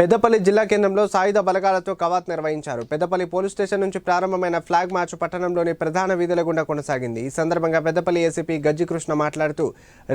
పెద్దపల్లి జిల్లా కేంద్రంలో సాయుధ బలగాలతో కవాత్ నిర్వహించారు. పెద్దపల్లి పోలీస్ స్టేషన్ నుంచి ప్రారంభమైన ఫ్లాగ్ మార్చ్ పట్టణంలోని ప్రధాన వీధుల గుండా కొనసాగింది. ఈ సందర్భంగా పెద్దపల్లి ఏసీపీ గజ్జి కృష్ణ మాట్లాడుతూ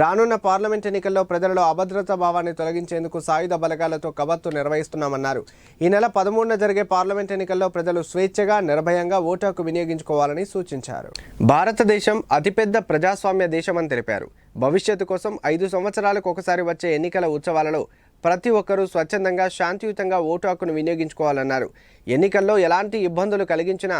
రానున్న పార్లమెంట్ ఎన్నికల్లో ప్రజలలో అభద్రతా భావాన్ని తొలగించేందుకు సాయుధ బలగాలతో కవాత్తు నిర్వహిస్తున్నామన్నారు. ఈ నెల పదమూడున జరిగే పార్లమెంట్ ఎన్నికల్లో ప్రజలు స్వేచ్ఛగా నిర్భయంగా ఓటు హక్కు వినియోగించుకోవాలని సూచించారు. భారతదేశం అతిపెద్ద ప్రజాస్వామ్య దేశమని తెలిపారు. భవిష్యత్తు కోసం ఐదు సంవత్సరాలకు ఒకసారి వచ్చే ఎన్నికల ఉత్సవాలలో ప్రతి ఒక్కరూ స్వచ్ఛందంగా శాంతియుతంగా ఓటు హక్కును వినియోగించుకోవాలన్నారు. ఎన్నికల్లో ఎలాంటి ఇబ్బందులు కలిగించినా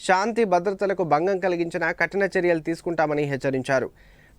శాంతి భద్రతలకు భంగం కలిగించినా కఠిన చర్యలు తీసుకుంటామని హెచ్చరించారు.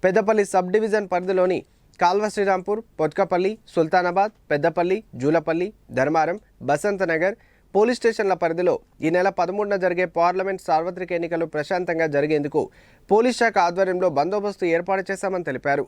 పెద్దపల్లి సబ్ డివిజన్ పరిధిలోని కాల్వ శ్రీరాంపూర్ పొట్కపల్లి సుల్తానాబాద్ పెద్దపల్లి జూలపల్లి ధర్మారం బసంతనగర్ పోలీస్ స్టేషన్ల పరిధిలో ఈ నెల పదమూడున జరిగే పార్లమెంట్ సార్వత్రిక ఎన్నికలు ప్రశాంతంగా జరిగేందుకు పోలీస్ శాఖ ఆధ్వర్యంలో బందోబస్తు ఏర్పాటు చేశామని తెలిపారు.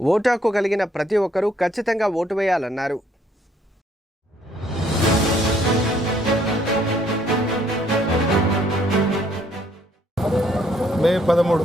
ఓటాకు కలిగిన ప్రతి ఒక్కరూ ఖచ్చితంగా ఓటు వేయాలన్నారు. మే పదమూడు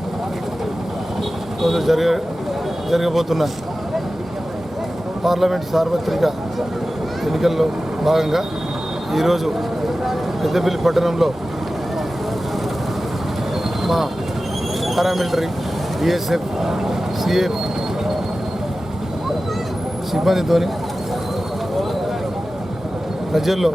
రోజు జరగ జరగబోతున్న పార్లమెంట్ సార్వత్రిక ఎన్నికల్లో భాగంగా ఈరోజు పెద్దపల్లి పట్టణంలో మా పారామిలిటరీ బిఎస్ఎఫ్ సిఎఫ్ సిబ్బందితోని ప్రజల్లో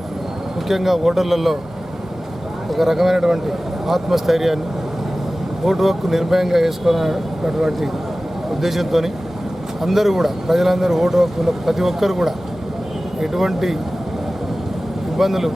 ముఖ్యంగా ఓటర్లలో ఒక రకమైనటువంటి ఆత్మస్థైర్యాన్ని ఓటు హక్కు నిర్భయంగా వేసుకోవాలన్నటువంటి ఉద్దేశంతో అందరూ కూడా ప్రజలందరూ ఓటు హక్కులో ప్రతి ఒక్కరు కూడా ఎటువంటి ఇబ్బందులు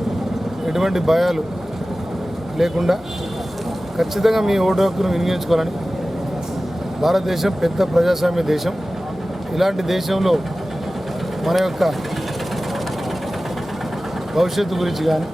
ఎటువంటి భయాలు లేకుండా ఖచ్చితంగా మీ ఓటు హక్కును వినియోగించుకోవాలని భారతదేశం పెద్ద ప్రజాస్వామ్య దేశం. ఇలాంటి దేశంలో మన యొక్క భవిష్యత్తు గురించి కానీ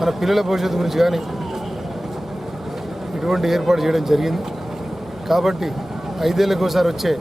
మన పిల్లల భవిష్యత్తు గురించి కానీ ఇటువంటి ఏర్పాటు చేయడం జరిగింది. కాబట్టి ఐదేళ్ళకి ఒకసారి వచ్చే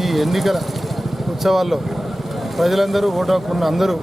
ఈ ఎన్నికల ఉత్సవాల్లో ప్రజలందరూ ఓటు హక్కున్న అందరూ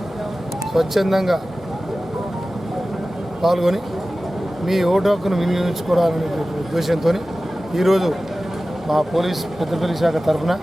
స్వచ్ఛందంగా పాల్గొని మీ ఓటు హక్కును వినియోగించుకోవాలనే ఉద్దేశంతో ఈరోజు మా పోలీస్ పెద్దపల్లి శాఖ తరఫున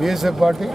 బీఎస్ఎఫ్ పార్టీ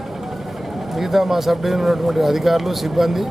మిగతా మా సబ్ డివిజన్ ఉన్నటువంటి అధికారులు సిబ్బంది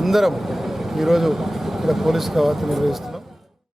అందరం ఈరోజు ఇక్కడ పోలీస్ కవాతు నిర్వహిస్తున్నాం.